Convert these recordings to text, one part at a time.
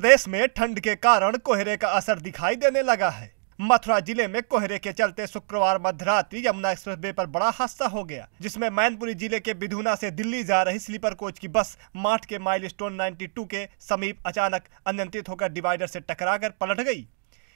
प्रदेश में ठंड के कारण कोहरे का असर दिखाई देने लगा है। मथुरा ज़िले में कोहरे के चलते शुक्रवार मध्यरात्रि यमुना एक्सप्रेस वे पर बड़ा हादसा हो गया, जिसमें मैनपुरी ज़िले के बिधुना से दिल्ली जा रही स्लीपर कोच की बस माठ के माइलस्टोन 92 के समीप अचानक अनियंत्रित होकर डिवाइडर से टकराकर पलट गई।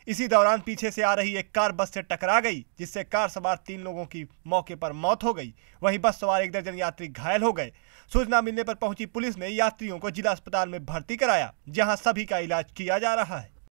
इसी दौरान पीछे से आ रही एक कार बस से टकरा गई, जिससे कार सवार तीन लोगों की मौके पर मौत हो गई। वहीं बस सवार एक दर्जन यात्री घायल हो गए। सूचना मिलने पर पहुँची पुलिस ने यात्रियों को जिला अस्पताल में भर्ती कराया, जहाँ सभी का इलाज किया जा रहा है।